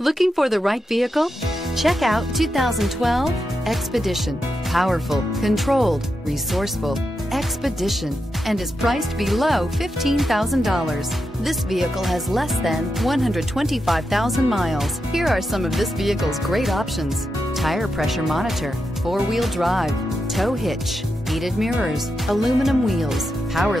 Looking for the right vehicle? Check out 2012 Expedition. Powerful, controlled, resourceful. Expedition and is priced below $15,000. This vehicle has less than 125,000 miles. Here are some of this vehicle's great options. Tire pressure monitor, four-wheel drive, tow hitch, heated mirrors, aluminum wheels, power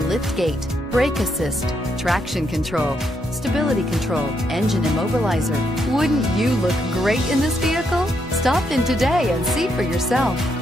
lift gate, brake assist, traction control, stability control, engine immobilizer. Wouldn't you look great in this vehicle? Stop in today and see for yourself.